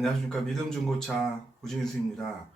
안녕하십니까 믿음 중고차 우진수입니다.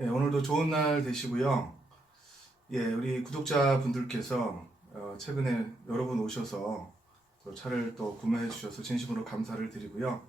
예, 오늘도 좋은 날 되시고요. 예, 우리 구독자 분들께서 어, 최근에 여러 분 오셔서 또 차를 또 구매해 주셔서 진심으로 감사를 드리고요.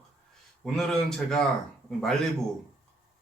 오늘은 제가 말리부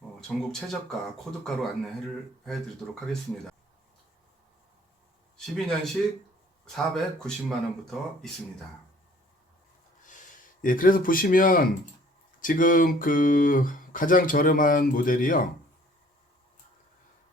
어, 전국 최저가 코드가로 안내를 해드리도록 하겠습니다. 12년식 490만 원부터 있습니다. 예, 그래서 보시면 지금 그 가장 저렴한 모델이요.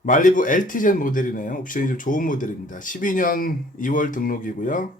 말리부 LTZ 모델이네요. 옵션이 좀 좋은 모델입니다. 12년 2월 등록이고요.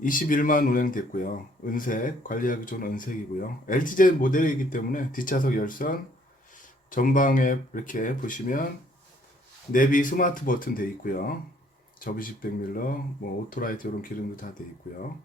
21만 운행됐고요. 은색, 관리하기 좋은 은색이고요. LTZ 모델이기 때문에 뒷좌석 열선, 전방에 이렇게 보시면 내비 스마트 버튼 돼 있고요. 접이식 백밀러, 뭐 오토라이트 이런 기능도 다 돼 있고요.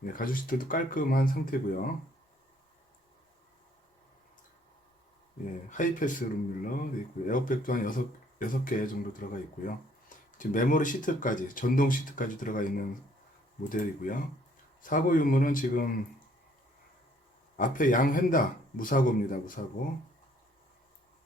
네, 가죽 시트도 깔끔한 상태고요. 예, 하이패스 룸밀러 돼 있고 에어백도 한 6, 6개 정도 들어가 있고요. 지금 메모리 시트까지 전동 시트까지 들어가 있는 모델이고요. 사고 유무는 지금 앞에 양 휀다 무사고입니다. 무사고.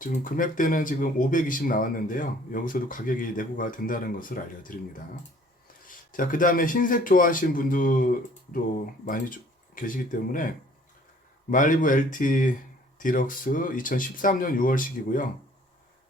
지금 금액대는 지금 520 나왔는데요. 여기서도 가격이 내고가 된다는 것을 알려드립니다. 자, 그 다음에 흰색 좋아하시는 분들도 많이 조- 계시기 때문에 말리부 LT 디럭스 2013년 6월식이고요.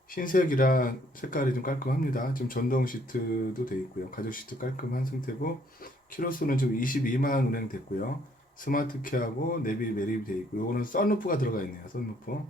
흰색이라 색깔이 좀 깔끔합니다. 지금 전동 시트도 돼 있고요. 가죽 시트 깔끔한 상태고 키로수는 지금 22만 운행 됐고요. 스마트 키하고 내비 매립이 돼 있고 요거는 썬루프가 들어가 있네요. 썬루프.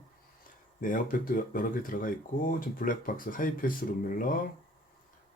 네, 에어백도 여러 개 들어가 있고 좀 블랙박스 하이패스 룸밀러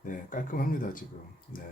네, 깔끔합니다, 지금. 네.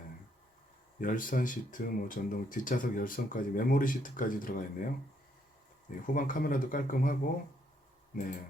열선 시트, 뭐 전동 뒷좌석 열선까지 메모리 시트까지 들어가 있네요. 네, 후방 카메라도 깔끔하고, 네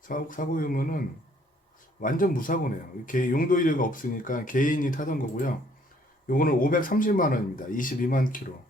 사고 사고 유무는 완전 무사고네요. 이렇게 용도 이료가 없으니까 개인이 타던 거고요. 요거는 530만 원입니다. 22만 킬로.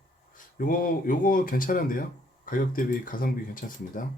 요거 요거 괜찮은데요? 가격 대비 가성비 괜찮습니다.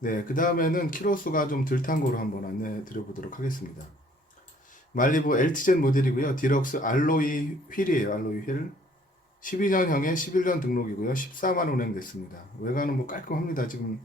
네, 그 다음에는 키로수가 좀 덜 탄 거로 한번 안내 드려보도록 하겠습니다. 말리부 LTZ 모델이고요. 디럭스 알로이 휠이에요. 알로이 휠. 12년형에 11년 등록이고요. 14만 운행됐습니다. 외관은 뭐 깔끔합니다. 지금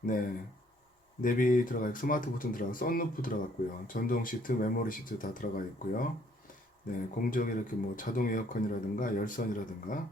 네 내비 들어가 있고 스마트 버튼 들어가 썬루프 들어갔고요. 전동 시트, 메모리 시트 다 들어가 있고요. 네 공정에 이렇게 뭐 자동 에어컨이라든가 열선이라든가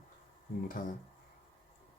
뭐 다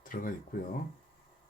들어가 있고요.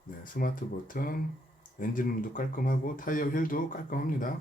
네 스마트 버튼, 엔진룸도 깔끔하고 타이어 휠도 깔끔합니다.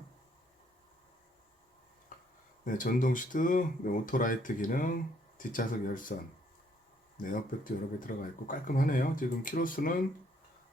네, 전동 시트, 네, 오토라이트 기능, 뒷좌석 열선, 네, 에어백도 여러 개 들어가 있고 깔끔하네요. 지금 키로수는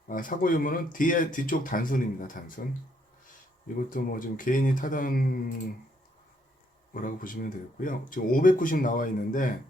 아, 사고 유무는 뒤에 뒤쪽 단순입니다. 단순. 이것도 뭐 지금 개인이 타던 거라고 보시면 되겠고요. 지금 590 나와 있는데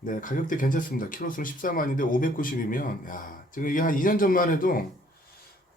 네, 가격대 괜찮습니다. 키로수는 14만인데 590이면 야, 지금 이게 한 2년 전만 해도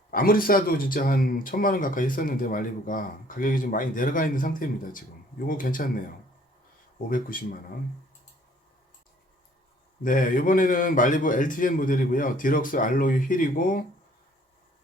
아무리 싸도 진짜 한 천만 원 가까이 했었는데 말리부가 가격이 좀 많이 내려가 있는 상태입니다. 지금 요거 괜찮네요. 590만 원. 네, 이번에는 말리부 LTZ 모델이고요. 디럭스 알로이 휠이고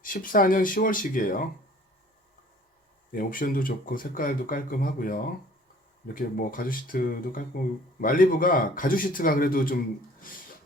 14년 10월식이에요. 네, 옵션도 좋고 색깔도 깔끔하고요. 이렇게 뭐 가죽 시트도 깔끔. 말리부가 가죽 시트가 그래도 좀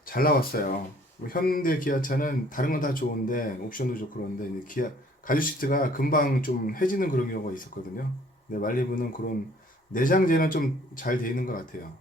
잘 나왔어요. 뭐 현대 기아차는 다른 건 다 좋은데 옵션도 좋고 그런데 기아 가죽 시트가 금방 좀 해지는 그런 경우가 있었거든요. 근데 말리부는 그런 내장재는 좀 잘 돼 있는 것 같아요.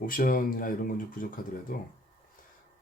옵션이나 이런 건 좀 부족하더라도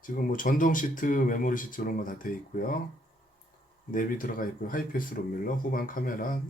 지금 뭐 전동 시트, 메모리 시트 이런 거 다 돼 있고요. 내비 들어가 있고요. 하이패스 롬밀러, 후방 카메라.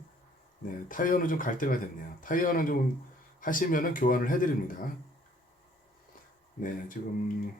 네, 타이어는 좀 갈 때가 됐네요. 타이어는 좀 하시면은 교환을 해드립니다. 네, 지금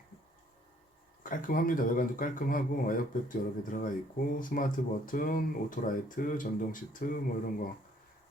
깔끔합니다. 외관도 깔끔하고 에어백도 여러 개 들어가 있고 스마트 버튼, 오토라이트, 전동 시트 뭐 이런 거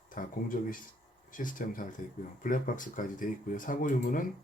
다 공조기 시- 시스템 잘 돼 있고요. 블랙박스까지 돼 있고요. 사고 유무는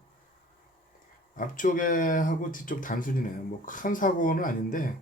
앞쪽에 하고 뒤쪽 단순이네요. 뭐 큰 사고는 아닌데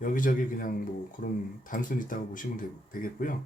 여기저기 그냥 뭐 그런 단순 있다고 보시면 되, 되겠고요.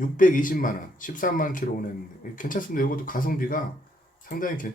620만 원, 13만 킬로 오냈는데 괜찮습니다. 이것도 가성비가 상당히 개-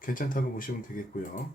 괜찮다고 보시면 되겠고요.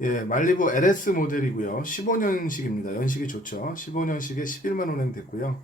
예, 말리부 LS 모델이고요. 15년식입니다. 연식이 좋죠. 15년식에 11만 운행 됐고요.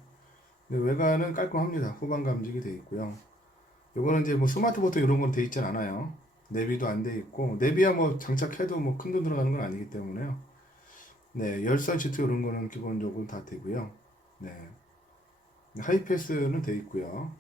네, 외관은 깔끔합니다. 후방 감지기 되어 있고요. 요거는 이제 뭐 스마트 버튼 이런 건 되어 있진 않아요. 내비도 안돼 있고 내비야 뭐 장착해도 뭐 큰 돈 들어가는 건 아니기 때문에요. 네, 열선 시트 이런 거는 기본적으로 다 되고요. 네. 하이패스는 돼 있고요.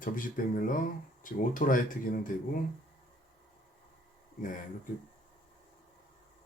접이식 백밀러 지금 오토라이트 기능 되고 네, 이렇게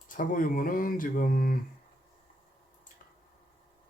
사고 유무는 지금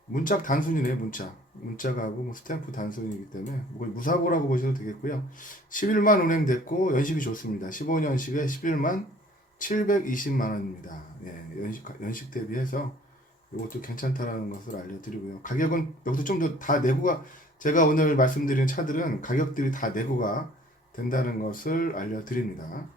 문짝 단순이네 문짝. 문짝하고 뭐 스탬프 단순이기 때문에 뭐 무사고라고 보셔도 되겠고요. 11만 운행됐고 연식이 좋습니다. 15년식에 11만 720만 원입니다. 예, 연식 연식 대비해서 이것도 괜찮다라는 것을 알려드리고요. 가격은 여기서 좀 더 다 내고가 제가 오늘 말씀드린 차들은 가격들이 다 내고가 된다는 것을 알려드립니다.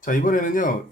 자 이번에는요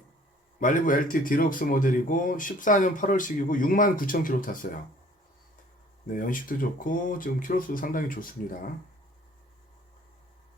말리부 LT 디럭스 모델이고 14년 8월식이고 6만 9천 킬로 탔어요. 네, 연식도 좋고 지금 킬로수도 상당히 좋습니다.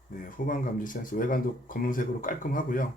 네, 후방 감지 센서 외관도 검은색으로 깔끔하고요.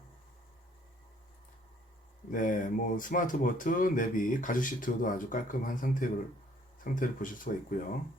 네, 뭐 스마트 버튼, 내비, 가죽 시트도 아주 깔끔한 상태를 상태를 보실 수가 있고요.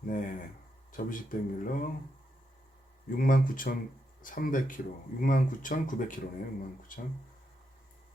네, 접이식 백밀러 69,300km, 69,900km네요. 69,000.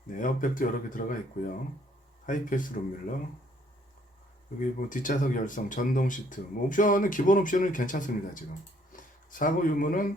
네, 에어백도 여러 개 들어가 있고요. 하이패스 롬밀러. 여기 뭐 뒷좌석 열성, 전동 시트. 뭐 옵션은 기본 옵션은 괜찮습니다, 지금. 사고 유무는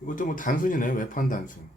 이것도 뭐 단순이네요. 외판 단순.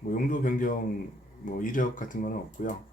뭐 용도 변경 뭐 이력 같은 거는 없고요.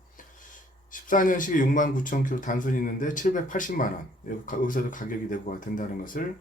14년식에 69,000km 단순이 있는데 780만 원. 여기서도 가격이 내고가 된다는 것을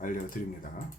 알려 드립니다.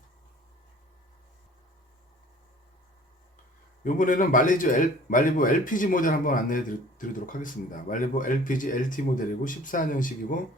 이번에는 말리부, L, 말리부 LPG 모델 한번 안내해 드리- 드리도록 하겠습니다. 말리부 LPG LT 모델이고 14년식이고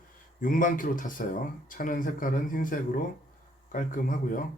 6만 킬로 탔어요. 차는 색깔은 흰색으로 깔끔하고요.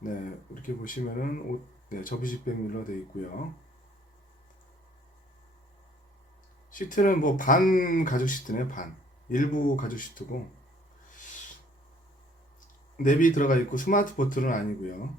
네, 이렇게 보시면은 옷, 네, 접이식 백밀러 되어 있고요. 시트는 뭐 반 가죽 시트네, 반. 일부 가죽 시트고. 내비 들어가 있고 스마트 버튼은 아니고요.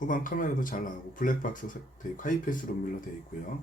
후방 카메라도 잘 나오고 블랙박스 돼 있고 하이패스로 밀러 돼 있고요.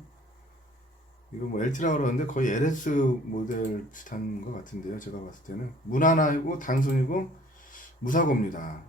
이거 뭐 LT라고 그러는데 거의 LS 모델 비슷한 것 같은데요. 제가 봤을 때는 무난하고 단순이고 무사고입니다.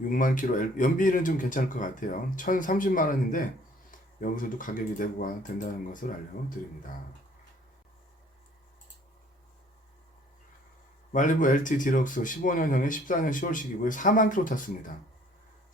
6만 킬로 연비는 좀 괜찮을 것 같아요. 1,030만 원인데 여기서도 가격이 내고가 된다는 것을 알려드립니다. 말리부 LT 디럭스 15년형에 14년 10월식이고요. 4만 킬로 탔습니다.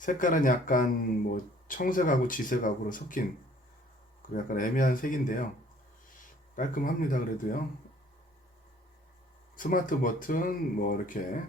색깔은 약간 뭐 청색하고 지색하고로 섞인 그 약간 애매한 색인데요. 깔끔합니다. 그래도요. 스마트 버튼 뭐 이렇게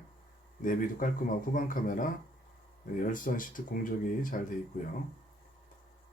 내비도 깔끔하고 후방 카메라 네, 열선 시트 공조기 잘돼 있고요.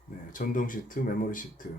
네, 전동 시트, 메모리 시트,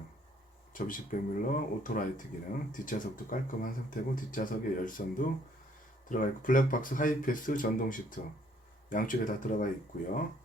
접이식 백밀러, 오토라이트 기능, 뒷좌석도 깔끔한 상태고 뒷좌석에 열선도 들어가 있고 블랙박스 하이패스 전동 시트 양쪽에 다 들어가 있고요.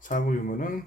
사고 유무는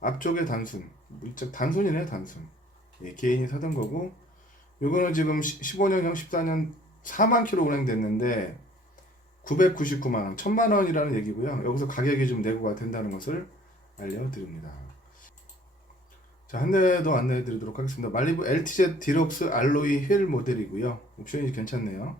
앞쪽에 단순, 일단 단순이네 단순. 예, 개인이 사던 거고 요거는 지금 15년형 14년 4만 킬로 운행됐는데 999만 원, 1000만 원이라는 얘기고요. 여기서 가격이 좀 내고가 된다는 것을 알려드립니다. 자, 한 대 더 안내해 드리도록 하겠습니다. 말리부 LTZ 디럭스 알로이 휠 모델이고요. 옵션이 괜찮네요.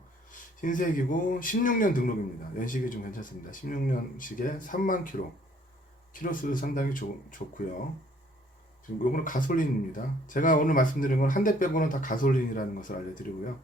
흰색이고 16년 등록입니다. 연식이 좀 괜찮습니다. 16년식에 3만 킬로. 키로수 상당히 좋, 좋고요. 지금 요거는 가솔린입니다. 제가 오늘 말씀드린 건 한 대 빼고는 다 가솔린이라는 것을 알려드리고요.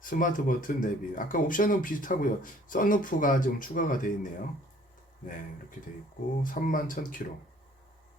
스마트 버튼 내비. 아까 옵션은 비슷하고요. 썬루프가 좀 추가가 되어 있네요. 네, 이렇게 되어 있고 3만 1000km.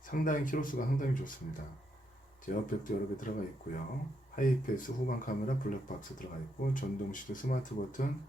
상당히 키로수가 상당히 좋습니다. 제어백도 여러 개 들어가 있고요. 하이패스 후방 카메라 블랙박스 들어가 있고 전동 시트 스마트 버튼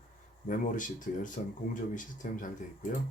메모리 시트 열선 공조기 시스템 잘 되어 있고요.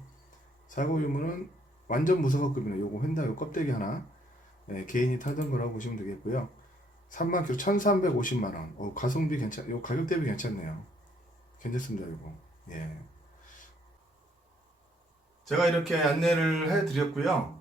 사고 유무는 완전 무사고급이네. 요거 휀다 요 껍데기 하나 예, 개인이 타던 거라고 보시면 되겠고요. 3만 킬로 1,350만 원. 어, 가성비 괜찮. 요 가격 대비 괜찮네요. 괜찮습니다, 이거. 예. 제가 이렇게 안내를 해드렸고요.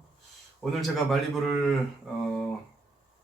오늘 제가 말리부를 어,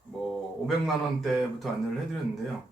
뭐 500만 원대부터 안내를 해드렸는데요.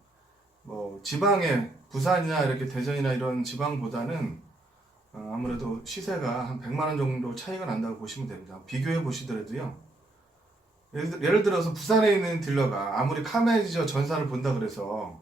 뭐 지방에 부산이나 이렇게 대전이나 이런 지방보다는 어, 아무래도 시세가 한 100만 원 정도 차이가 난다고 보시면 됩니다. 비교해 보시더라도요. 예를, 들어서 부산에 있는 딜러가 아무리 카메지저 전산을 본다 그래서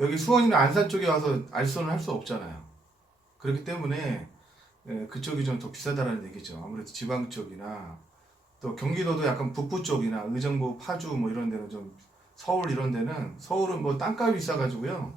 여기 수원이나 안산 쪽에 와서 알선을 할 수 없잖아요. 그렇기 때문에 예, 그쪽이 좀 더 비싸다라는 얘기죠. 아무래도 지방 쪽이나 또 경기도도 약간 북부 쪽이나 의정부, 파주 뭐 이런 데는 좀 서울 이런 데는 서울은 뭐 땅값이 비싸가지고요.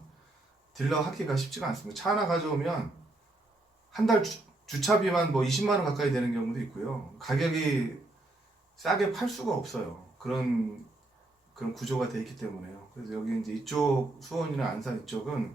딜러 하기가 쉽지가 않습니다. 차 하나 가져오면 한 달 주차비만 뭐 20만 원 가까이 되는 경우도 있고요. 가격이 싸게 팔 수가 없어요. 그런 그런 구조가 돼 있기 때문에요. 그래서 여기 이제 이쪽 수원이나 안산 이쪽은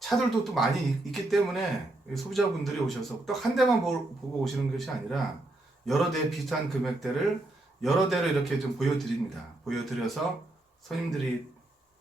차들도 또 많이 있- 있기 때문에 소비자분들이 오셔서 딱 한 대만 보- 보고 오시는 것이 아니라 여러 대 비슷한 금액대를 여러 대를 이렇게 좀 보여드립니다. 보여드려서 손님들이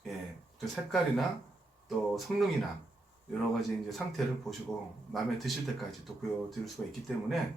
예, 또 색깔이나 또 성능이나 여러 가지 이제 상태를 보시고 마음에 드실 때까지 또 보여드릴 수가 있기 때문에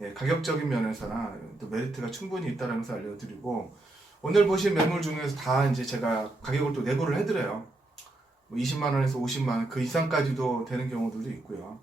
예, 가격적인 면에서나 또 메리트가 충분히 있다는 것을 알려드리고 오늘 보신 매물 중에서 다 이제 제가 가격을 또 내고를 해드려요. 뭐 20만 원에서 50만 원 그 이상까지도 되는 경우들도 있고요.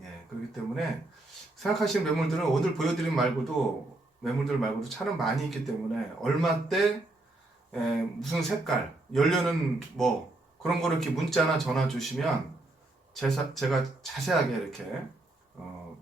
예, 그렇기 때문에 생각하시는 매물들은 오늘 보여드린 말고도 매물들 말고도 차는 많이 있기 때문에 얼마때 에, 무슨 색깔 연료는 뭐 그런 거를 이렇게 문자나 전화 주시면 제사, 제가 자세하게 이렇게 어,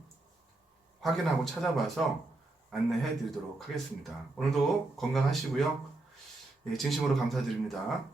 확인하고 찾아봐서 안내해 드리도록 하겠습니다. 오늘도 건강하시고요. 예, 진심으로 감사드립니다.